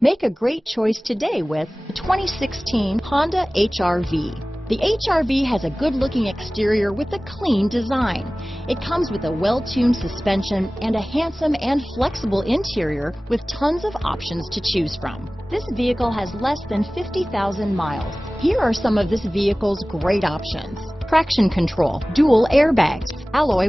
Make a great choice today with the 2016 Honda HRV. The HRV has a good-looking exterior with a clean design. It comes with a well-tuned suspension and a handsome and flexible interior with tons of options to choose from. This vehicle has less than 50,000 miles. Here are some of this vehicle's great options. Traction control, dual airbags, alloy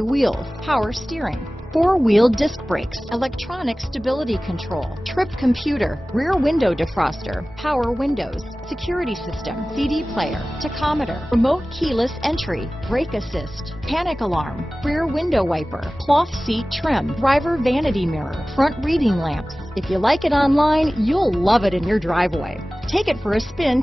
wheels, power steering, four-wheel disc brakes, electronic stability control, trip computer, rear window defroster, power windows, security system, CD player, tachometer, remote keyless entry, brake assist, panic alarm, rear window wiper, cloth seat trim, driver vanity mirror, front reading lamps. If you like it online, you'll love it in your driveway. Take it for a spin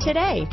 today.